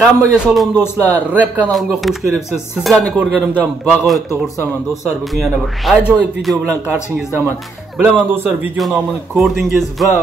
Hammaga salom do'stlar. rep kanalimga xush kelibsiz. Sizlarni ko'rganimdan bag'oyatda xursandman do'stlar. Bugun yana bir ajoyib video bilan qarshingizdaman. Bilaman do'stlar, video nomini ko'rdingiz va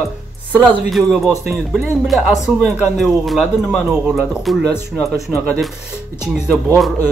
сразу videoga bosdingiz. bilin bila Asilven qanday o'g'irladi, nimani o'g'irladi. Xullas, shunaqa shunaqa deb ichingizda bor e,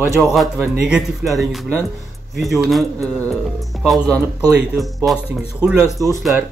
vajohat va negativlaringiz bilan videoni e, pauzani play deb bosdingiz. Xullas do'stlar,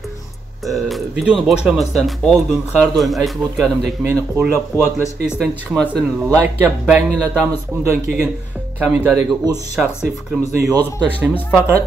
videoni boshlamasdan oldin har doim aytib o'tganimdek meni qo'llab quvvatlash esdan chiqmasin laykka banglatamiz undan keyin kommentariyaga o'z shaxsiy fikrimizni yozib tashlaymiz. Faqat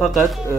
faqat e,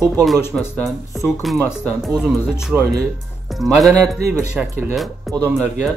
qo'pollashmasdan so'kinmasdan o'zimizni chiroyli madaniyatli bir shaklda odamlarga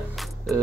e,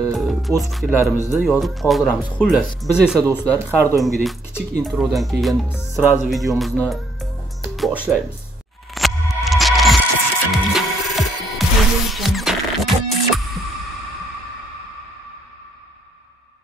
o'z fikrlarimizni yozib qoldiramiz. Xullas biz esa do'stlar har doimgidek kichik introdan keyin сразу videomizni boshlaymiz.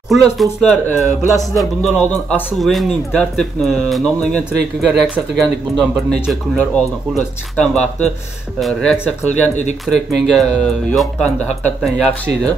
Xullas do'stlar, e, bilasizlar bundan oldin Asl Wayne'ning dard deb e, nomlangan trekiga reaksiya qilgandik bundan bir necha kunlar oldin. Xullas chiqqan vaqti e, reaksiya qilgan edik. Trek menga e, yoqqandi, haqiqatdan yaxshi edi.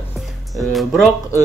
E, biroq e,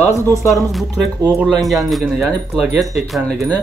ba'zi do'stlarimiz bu trek o'g'irlanganligini, ya'ni plagiat ekanligini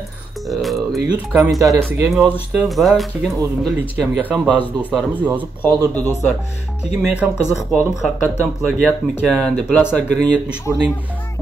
youtube kommentariyasiga ham yozishdi va keyin o'zimni lichkamga ham ba'zi do'stlarimiz yozib qoldirdi do'stlar. Keyin men ham qiziqib qoldim haqiqatdan plagiatmikan deb. Bilasizlar green yetmish birning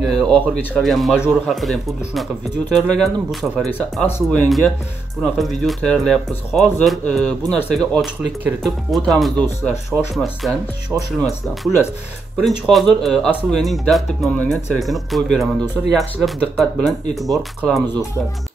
e, oxirgi chiqargan majori haqida ham xuddi shunaqa video tayyorlagandim. Bu safar esa aslvenga bunaqa video tayyorlayapmiz. Hozir e, bu narsaga ochiqlik kiritib o'tamiz do'stlar. Shoshmasdan shoshilmasdan xullas. Birinchi hozir e, dard deb nomlangan trekini qo'yib beraman do'stlar. Yaxshilab diqqat bilan e'tibor qilamiz do'stlar.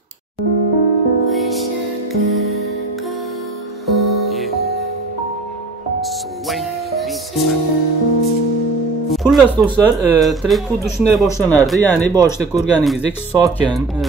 Xullas do'stlar e, trek xuddi shunday boshlanardi. Ya'ni boshida ko'rganingizdek sokin e,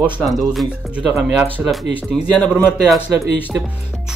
boshlandi. O'zingiz juda ham yaxshilab eshitdingiz yana bir marta yaxshilab eshitib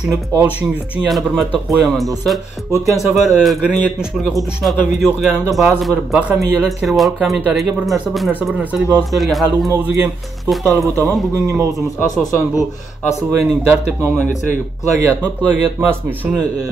tushunib olishingiz uchun yana bir marta qo'yaman do'stlar. O'tgan safar e, green yetmish birga xuddi shunaqa video qilganimda ba'zi bir baqamiyalar kirib olib kommentariyaga bir narsa bir narsa bir narsa deb yozib bergan hali u mavzuga ham to'xtalib o'taman. Bugungi mavzumiz asosan bu aslvayning dard deb nomlangan seriyagi plagiatmi? Plagiat emasmi? Shuni e,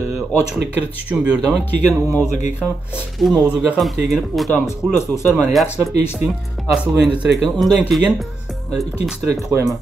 ochiqlik kiritish uchun bu yerdaman. Keyin u mavzuga ham u mavzuga ham teginib o'tamiz. Xullas do'stlar mana yaxshilab eshiting aslvayni trekini undan keyin e, ikkinchi trekni qo'yaman.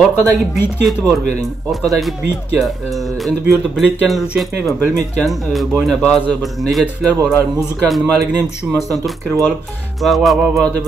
Orqadagi bitga e'tibor bering. Orqadagi bitga e, endi bu yerda bilayotganlar uchun aytmayman bilmayotgan e, boyna ba'zi bir negativlar bor. Muzikani nimaligini ham tushunmasdan turib kirib olib va va va va deb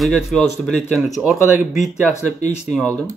negativ yozishni bilayotganlar uchun. Orqadagi bitni yaxshilab eshiting oldin.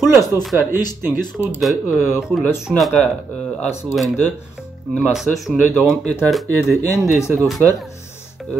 Xullas do'stlar eshitdingiz xuddi e, xullas shunaqa e, asl endi nimasi? Shunday davom etar edi. Endi esa do'stlar e,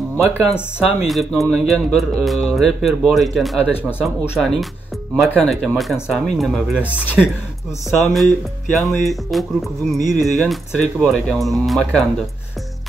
makan sami deb nomlangan bir e, reper bor ekan. Adashmasam o'shaning makan ekan. Makan sami nima bilasizki? Sami пьяный округ в мире degan treki bor ekan. Uni makanni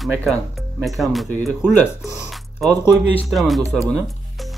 makan makan tugaydi xullas. Hozir qo'yib eshittiraman do'stlar buni.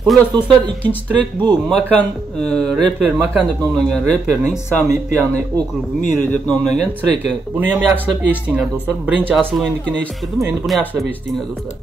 Xullas do'stlar ikkinchi trek bu makan e, reper makan deb nomlangan reperning sami piano okrug miri deb nomlangan treki. Buni ham yaxshilab eshitinglar do'stlar. Birinchi asl o'yinnikini eshittirdim endi buni yaxshilab eshitinglar do'stlar.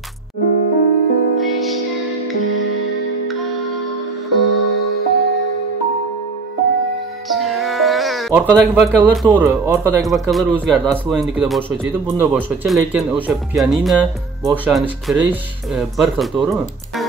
Orqadagi vokallar to'g'ri. Orqadagi vokallar o'zgardi. Asl o'yinnikida boshqacha edi. Bunda boshqacha lekin o'sha pianino boshlanish kirish e, bir xil to'g'rimi?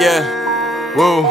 Yeah, whoa.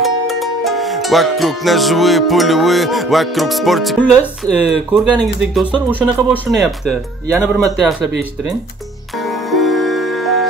Вокруг ножевые, пулевые, вокруг спортик. Xullas, ko'rganingizdek do'stlar, o'shanaqa boshlanyapti. Yana bir marta yaxshilab eshittiring.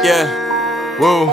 Yeah, whoa.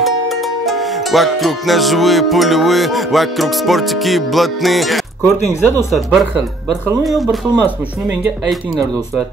Вокруг ножевые, пулевые, вокруг спортики блатные. Ko'rdingizlar do'stlar, bir xil. Bir xilmi yo bir xil emasmi? Shuni menga aytinglar do'stlar.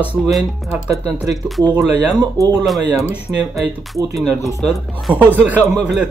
Asl ven haqiqatdan trekni o'g'irlaganmi o'g'irlamaganmi shuni ham aytib o'tinglar do'stlar. Hozir hamma bilan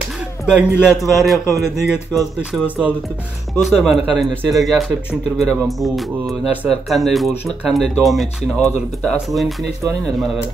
banglatib har yoqqa bilan negativ yozib tashlamasdan oldin do'stlar mana qaranglar sizlarga yaxshilab tushuntirib beraman bu e, narsalar qanday bo'lishini qanday davom etishini. Hozir bitta asl eshitib olinglar mana qarang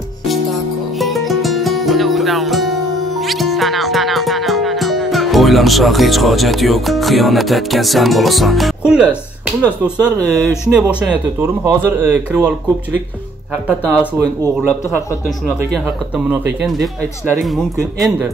o'ylanishga hech hojat yo'q. Xiyonat aytgan san bo'lasan. Xullas xullas do'stlar e, shunday boshlanyapti to'g'rimi? Hozir e, kirib olib ko'pchilik haqiqatdan asl o'yin o'g'irlabdi haqiqatdan shunaqa ekan haqiqatdan bunaqa ekan deb aytishlaring mumkin. Endi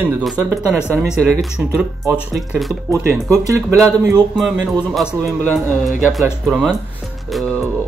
endi do'stlar bitta narsani men sizlarga tushuntirib ochiqlik kiritib o'tayin ko'pchilik biladimi yo'qmi? Men o'zim asl bilan e, gaplashib turaman.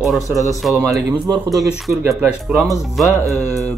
Ora sirada salomatligimiz bor xudoga shukur gaplashib turamiz va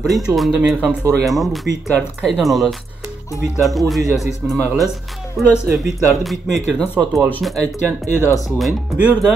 birinchi o'rinda men ham so'raganman bu bitlarni qayerdan olasiz? Bu bitlarni o'zingiz yasaysiz nima qilasiz? Xullas e, bitlarni bitmakerdan sotib olishni aytgan edi asl bu yerda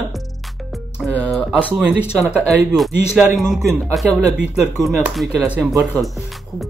e, asl hech qanaqa ayb yo'q. Deyishlaring mumkin. Aka bular bitlar ko'rmayapsizmi ikkalasi ham bir xil.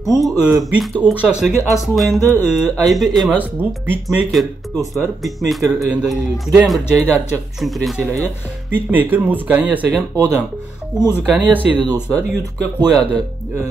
Bu e, bitni o'xshashligi asl endi e, aybi emas. Bu bitmaker do'stlar. Bitmaker endi e, juda ham bir joyda achchiq tushuntiring sizlarga. Bitmaker muzikani yasagan odam. U muzikani yasaydi do'stlar. Youtubega qo'yadi. E,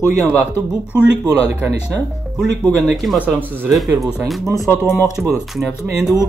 qo'ygan vaqti bu pullik bo'ladi конечно. Pullik bo'lgandan keyin masalan siz reper bo'lsangiz buni sotib olmoqchi bo'lasiz. Tushunyapsizmi? Endi u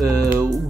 e,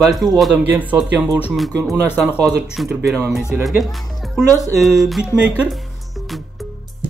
balki u odamga ham sotgan bo'lishi mumkin. U narsani hozir tushuntirib beraman men sizlarga. Xullas bitmaker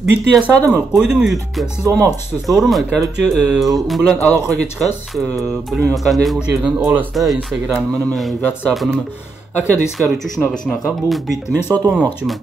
bitta yasadimi? Qo'ydimi youtubega? Siz olmoqchisiz to'g'rimi? Короче e, u bilan aloqaga chiqasiz. E, bilmayman qanday o'sha yerdan olasizda instagramni nima whatsappnimi? Aka deysiz короче shunaqa shunaqa. Bu bitni men sotib olmoqchiman.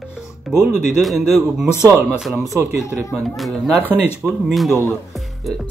Bo'ldi deydi. Endi misol masalan misol keltiryapman e, narxi nechi pul? Ming dollar.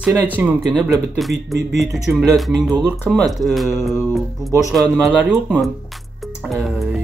Sen aytishing mumkin bular bitta bit bit uchun bilet ming dollar. Qimmat. Bu boshqa nimalar yo'qmi?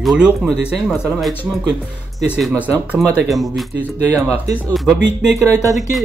Yo'l yo'qmi desang masalan aytish mumkin. Desangiz masalan qimmat ekan bu bit degan vaqtingiz va bitmaker aytadiki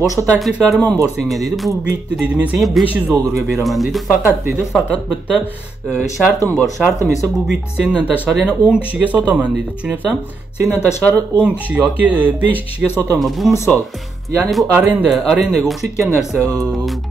boshqa takliflarim ham bor senga deydi. Bu bitni deydi. Men senga besh yuz dollarga beraman deydi. Faqat deydi. Faqat bitta e, shartim bor. Shartim esa bu bitni sendan tashqari yana o'n kishiga sotaman deydi. Tushunyapsanmi? Sendan tashqari o'n kishi yoki e, besh kishiga sotaman. Bu misol. Ya'ni bu arenda arendaga o'xshatgan narsa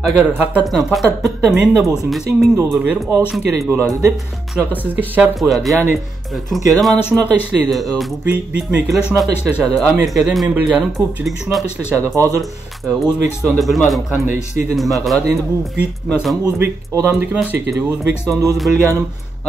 agar haqiqatdan faqat bitta menda bo'lsin desang ming dollar berib olishing kerak bo'ladi deb shunaqa sizga shart qo'yadi. Ya'ni e, turkiyada mana shunaqa ishlaydi. E, bu bitmeykerlar shunaqa ishlashadi. Amerikada men bilganim ko'pchilik shunaqa ishlashadi. Hozir e, o'zbekistonda bilmadim qanday ishlaydi nima qiladi. Endi bu bit masalan o'zbek odamniki emas shekilli o'zbekistonda o'zi bilganim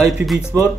ip bits bor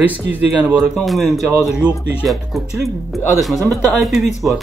reskiz degani bor ekan. U menimcha hozir yo'q deyishyapti ko'pchilik. Adashmasam bitta ip bits bor.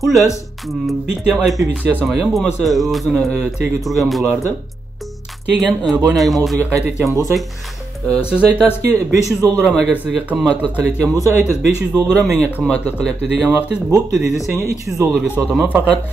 Xullas mm, bitta ham ipv yasamagan bo'lmasa o'zini e, tegi turgan bo'lardi. Keyin e, boyagi mavzuga qaytayotgan bo'lsak e, siz aytasizki besh yuz dollar ham agar sizga qimmatlik qilayotgan bo'lsa aytasiz besh yuz dollar ham menga qimmatlik qilyapti degan vaqtingiz bo'pti deydi. Senga ikki yuz dollarga sotaman. Faqat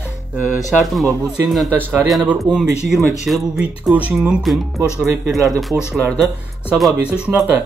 shartim bor bu sendan tashqari yana bir o'n besh yigirma kishida bu bitni ko'rishing mumkin. Boshqa reperlarda qo'shiqlarda. Sababi esa shunaqa.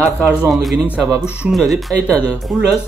Narx arzonligining sababi shunda deb aytadi. Xullas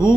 bu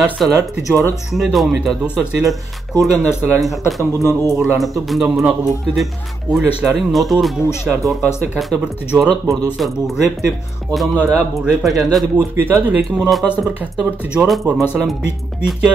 narsalar tijorat shunday davom etadi. Do'stlar sizlar ko'rgan narsalaring haqiqatdan bundan o'g'irlanibdi bundan bunaqa bo'libdi deb o'ylashlaring noto'g'ri bu ishlarni orqasida katta bir tijorat bor do'stlar. Bu rep deb odamlar ha bu rep ekanda deb o'tib ketadi lekin buni orqasida bir katta bir tijorat bor. Masalan bit bitga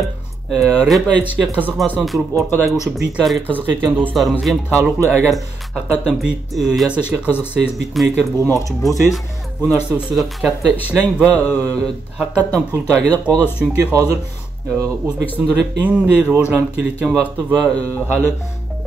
E, rep aytishga qiziqmasdan turib orqadagi o'sha bitlarga qiziqayotgan do'stlarimizga ham taalluqli agar haqiqatdan bit e, yasashga qiziqsangiz bitmeyker bo'lmoqchi bo'lsangiz bu narsa ustida katta ishlang va e, haqiqatdan pul tagida qolasiz. Chunki hozir o'zbekistonda rep endi rivojlanib kelayotgan vaqti va hali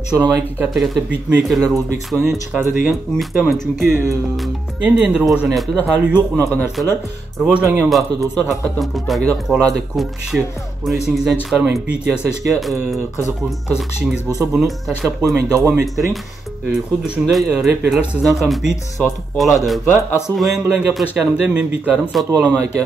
ishonamanki katta katta bitmeykerlar o'zbekistondan chiqadi degan umiddaman. Chunki e, endi endi rivojlanyaptida hali yo'q unaqa narsalar. Rivojlangan vaqtda do'stlar haqiqatdan pul tagida qoladi. Ko'p kishi buni esingizdan chiqarmang. Bit yasashga e, qiziqishingiz bo'lsa buni tashlab qo'ymang. Davom ettiring. E, xuddi shunday reperlar sizdan ham bit sotib oladi. Va asl bilan gaplashganimda men bitlarimni sotib olaman aka.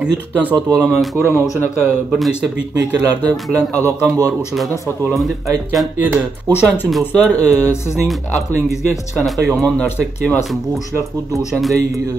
Youtubedan sotib olaman ko'raman o'shanaqa bir nechta bitmeykerlarni bilan aloqam bor o'shalardan sotib olaman deb aytgan edi. O'shaning uchun do'stlar e, sizning aqlingizga hech qanaqa yomon narsa kelmasin. Bu ishlar xuddi o'shanday e,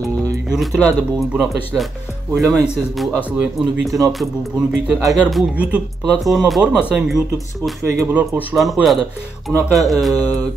yuritiladi bu bunaqa ishlar. O'ylamang siz bu asl uni bitini olibdi bu buni bitini agar bu youtube platforma bor masalan youtube spotifyga bular qo'shiqlarni qo'yadi. Unaqa e,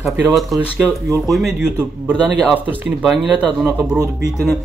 kopirovat qilishga yo'l qo'ymaydi youtube. Birdaniga avtorskini banglatadi unaqa birovni bitini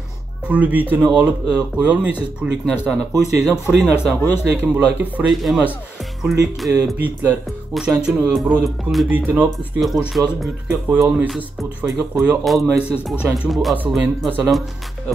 pulli bitini olib e, qo'yolmaysiz pullik narsani. Qo'ysangiz ham free narsani qo'yasiz lekin bularki free emas pullik e, bitlar. O'shaning uchun e, birovni pulli bitini olib ustiga qo'shib yozib youtubega qo'ya olmaysiz spotifyga qo'ya olmaysiz. O'shaning uchun bu asl masalan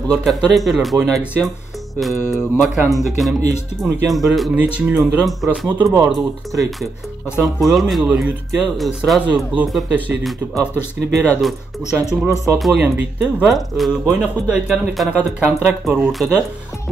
bular katta reperlar boynagisi ham E, makannikini ham eshitdik. Uniki ham bir necha million dirham просмотр bor edi u trekni masalan qo'yolmaydi ular youtubega e, сразу bloklab tashlaydi youtube авторскийni beradi. O'shaning uchun bular sotib olgan bitni va e, xuddi aytganimdek qanaqadir kontrakt bor o'rtada.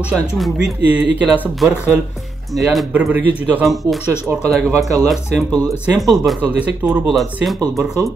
O'shaning uchun bu bit e, ikkalasi bir xil ya'ni bir biriga juda ham o'xshash orqadagi vokallar sample sample bir xil desak to'g'ri bo'ladi. Sample bir xil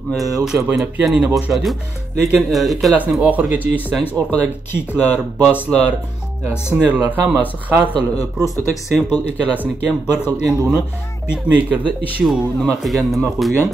o'sha boyna pianino boshladiyu. Lekin ikkalasini ham oxirigacha eshitsangiz orqadagi kiklar baslar E, snerlar hammasi har xil e, просто так sample ikkalasiniki ham bir xil endi uni bitmakerda ishi u nima qilgan nima qo'ygan.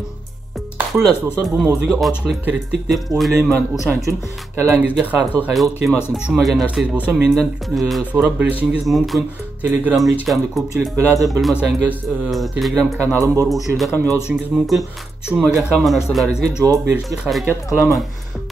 Xullas do'stlar bu mavzuga ochiqlik kiritdik deb o'ylayman. O'shaning uchun kallangizga har xil xayol kelmasin. Tushunmagan narsangiz bo'lsa mendan e, so'rab bilishingiz mumkin. Telegram lichkamni ko'pchilik biladi bilmasangiz e, telegram kanalim bor o'sha yerda ham yozishingiz mumkin. Tushunmagan hamma narsalaringizga javob berishga harakat qilaman.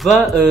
Va e,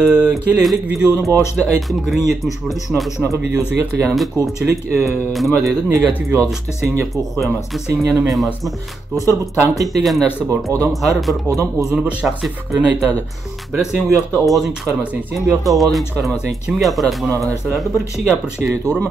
kelaylik videoni boshida aytdim green yetmish birni shunaqa shunaqa videosiga qilganimda ko'pchilik e, nima dedi? Negativ yozishdi senga huquqi emasmi senga nima emasmi? Do'stlar bu tanqid degan narsa bor. Odam har bir odam o'zini bir shaxsiy fikrini aytadi. Bila sen u yoqda ovozing chiqarmasang sen bu yoqda ovozing chiqarmasang kim gapiradi bunaqa narsalarni bir kishi gapirishi kerak to'g'rimi?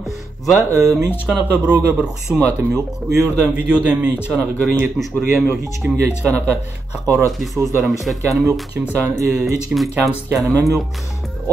Va e, men hech qanaqa birovga bir husumatim yo'q. U yerdan videodan men hech qanaqa grin yetmish birga ham yo'q hech kimga hech qanaqa haqoratli so'zlar ham ishlatganim yo'q kimsani e, hech kimni kamsitganim ham yo'q.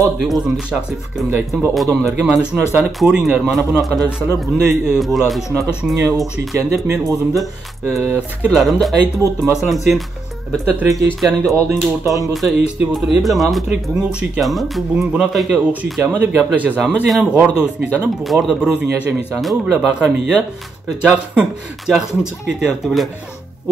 Oddiy o'zimni shaxsiy fikrimni aytdim va odamlarga mana shu narsani ko'ringlar mana bunaqa narsalar bunday e, bo'ladi shunaqa shunga o'xshaykan deb men o'zimni e, fikrlarimni aytib o'tdim. Masalan sen bitta trek eshitganingda oldingda o'rtog'ing bo'lsa eshitib o'tirib e bilaman bu trek bunga o'xshaykanmi bu bunaqaga o'xshaykanmi deb gaplashasanmi sen ham g'orda o'smaysan bu g'orda bir o'zing yashamaysan u bular bahamiya jahlim chiqib ketyapti bular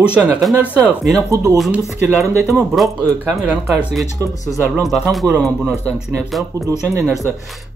o'shanaqa narsa. Men ham xuddi o'zimni fikrlarimni aytaman biroq e, kamerani qarshisiga chiqib sizlar bilan baham ko'raman bu narsani tushunyapsizlarmi xuddi o'shanday narsa.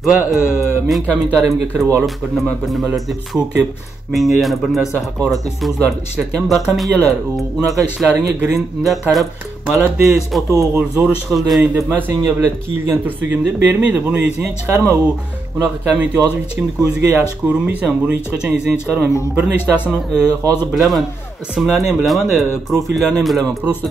Va e, men kommentariyimga kirib olib bir nima bir nimalar deb so'kib menga yana bir narsa haqoratli so'zlarni ishlatgan baqamiyalar unaqa ishlaringga grinda qarab молодец ota o'g'il zo'r ish qilding deb man senga bilat kiyilgan tursugim deb bermaydi. Buni esingdan chiqarma. U unaqa komment yozib hech kimni ko'ziga yaxshi ko'rinmaysan. Buni hech qachon esingdan chiqarma. Bir nechtasini e, hozir bilaman. Ismlarini ham bilamanda e, profillarni ham bilaman. Просто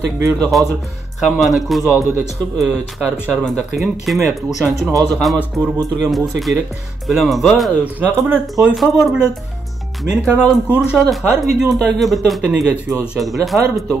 так bu yerda hozir hammani ko'z oldida chiqib e, chiqarib sharmanda qilgim kelmayapti. O'shaning uchun hozir hammasi ko'rib o'tirgan bo'lsa kerak. Bilaman. Va shunaqa bilan toifa bor biladi meni kanalimni ko'rishadi har videoni tagiga bitta bitta negativ yozishadi bular har bitta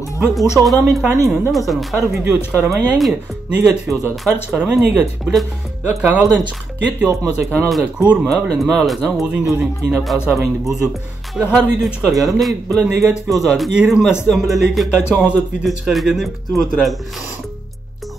o'sha odamni men taniymanda masalan har video chiqaraman yangi negativ yozadi har chiqaraman negativ bular yo kanaldan chiqib ket yoqmasa kanalda ko'rma bular nima qilasan o'zingni o'zing qiynab asabingni buzib bular har video chiqarganimda bular negativ yozadi erinmasdan bular lekin qachon ozod video chiqargan deb kutib o'tiradi.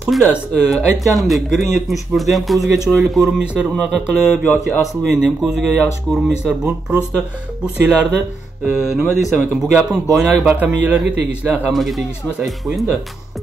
Xullas e, aytganimdek green yetmish birda ham ko'ziga chiroyli ko'rinmaysizlar unaqa qilib yoki aslvenni ham ko'ziga yaxshi ko'rinmaysizlar. Bu просто bu sizlarni Э, nima deysam ekan bu gapim boyagi baqamiyalarga tegishli hammaga tegishli emas aytib qo'yinda.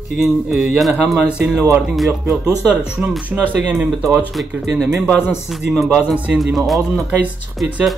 Keyin e, yana hammani senlab yubording u yoq bu yoq. Do'stlar shuni shu narsaga men bitta ochiqlik kiritayinda. Men ba'zan siz deyman ba'zan sen deyman. Og'zimdan qaysi chiqib ketsa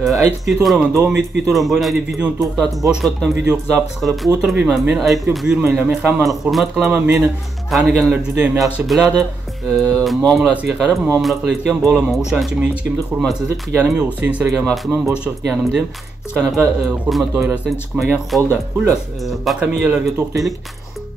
e, aytib ketaveraman davom etib ketaveraman boyagi videoni to'xtatib boshqatdan video zapis qilib o'tirmayman. Meni aybga buyurmanglar. Men hammani hurmat qilaman. Meni taniganlar juda yam yaxshi biladi. Muomalasiga qarab muomala qilayotgan bo'laman. O'shaning uchun men hech kimni hurmatsizlik qilganim yo'q. Sensiragan vaqtim ham boshqa qilganimda ham hech qanaqa e, hurmat doirasidan chiqmagan holda. Xullas e, baqamiyalarga to'xtaylik.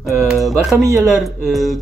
Bahamiyalar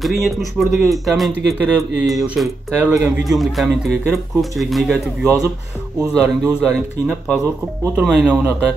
green yetmish birdagi kommentiga kirib o'sha tayyorlagan videomni kommentiga kirib ko'pchilik negativ yozib o'zlaringni o'zlaring qiynab pozor qilib o'tirmanglar unaqa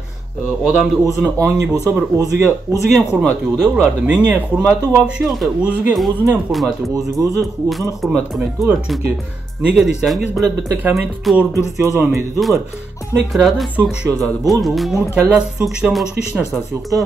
odamni o'zini ongi bo'lsa bir o'ziga o'ziga ham hurmati yo'qda ularni menga ham hurmati вообще yo'qda o'ziga o'zini ham hurmati yo'q o'ziga o'zi o'zini hurmat qilmaydida ular chunki nega desangiz biladi bitta kommentni to'g'ri durust yozolmaydida ular shunday kiradi so'kish yozadi bo'ldi uni kallasini so'kishdan boshqa hech narsasi yo'qda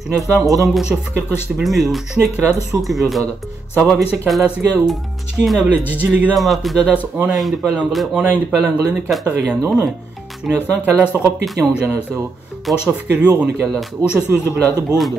tushunyapsizlarmi odamga o'xshab fikr qilishni bilmaydi. U shunday kiradi so'kib yozadi. Sababi esa kallasiga u kichkina bilan jijiligidan vaqti dadasi onangni palan qilay onangni palan qilay deb katta qilganda uni. Tushunyapsizlarmi kallasida qolib ketgan o'sha narsa. U boshqa fikr yo'q uni kallasida o'sha so'zni biladi bo'ldi.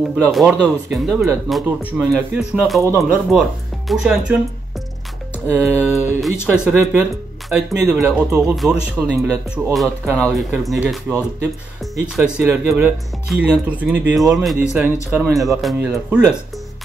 U bular g'orda o'sganda bular noto'g'ri tushunmanglarki shunaqa odamlar bor. O'shaning uchun hech qaysi reper aytmaydi bular ota o'g'il zo'r ish qilding bular shu ozod kanaliga kirib negativ yozib deb hech qaysilarga bular kiyilgan tursugini berib olmaydi eslaringni chiqarmanglar baqamanglar xullas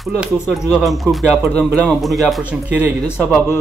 xullas do'stlar juda ham ko'p gapirdim bilaman buni gapirishim kerak edi. Sababi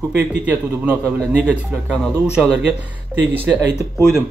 ko'payib ketyapti bunaqa bular negativlar kanalda. O'shalarga tegishli aytib qo'ydim.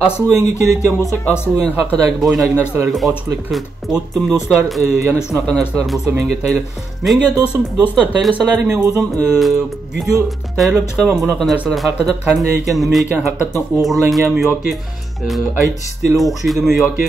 Asl o'yinga kelayotgan bo'lsak asl o'yin haqidagi boyagi narsalarga ochiqlik kiritib o'tdim do'stlar. Yana shunaqa narsalar bo'lsa menga tayla menga do'stim do'stlar taylasalaring men o'zim video tayyorlab chiqaman bunaqa narsalar haqida. Qanday ekan nima ekan haqiqatdan o'g'irlanganmi yoki aytish stili o'xshaydimi yoki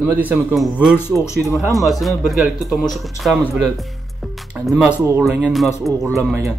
nima desam ekan verse o'xshaydimi hammasini birgalikda tomosha qilib chiqamiz bular nimasi o'g'irlangan nimasi o'g'irlanmagan.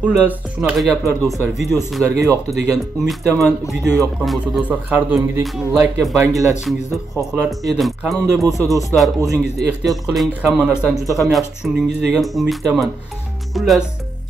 Xullas shunaqa gaplar do'stlar video sizlarga yoqdi degan umiddaman. Video yoqqan bo'lsa do'stlar har doimgidek laykka bangilatishingizni xohlar edim. Qani unday bo'lsa do'stlar o'zingizni ehtiyot qiling. Hamma narsani juda ham yaxshi tushundingiz degan umiddaman. Xullas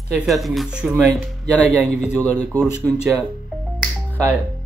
kayfiyatingizni tushirmang. Yana yangi videolarda ko'rishguncha xayr.